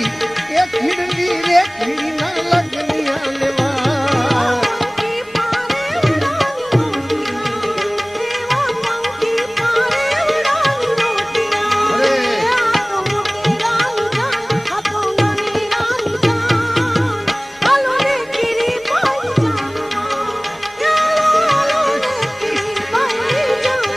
ખીડી એ ખીડની રે ખીડી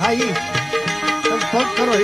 ભાઈ ભગ કરો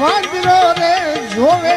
વાંદરો રે જોવે.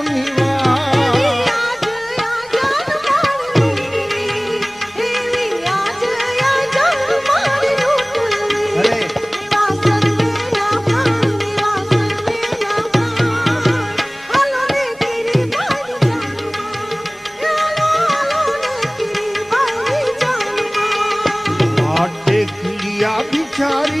Shari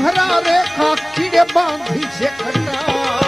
ખરા રેખા ખીડે બાંધી છે ખરા